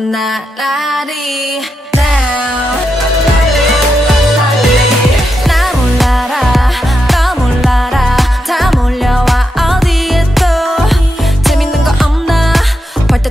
넌 나라리. down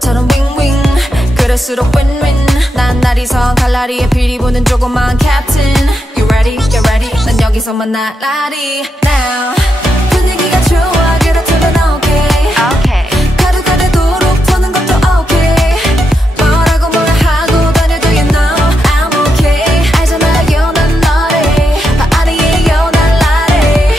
처럼 윙윙. 그럴수록 윈윈 난 날이서 갈라리에 비리 부는 조그만 캡틴 You ready? You ready? 난 여기서 만나 라리. Now.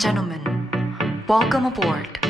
and gentlemen, welcome aboard.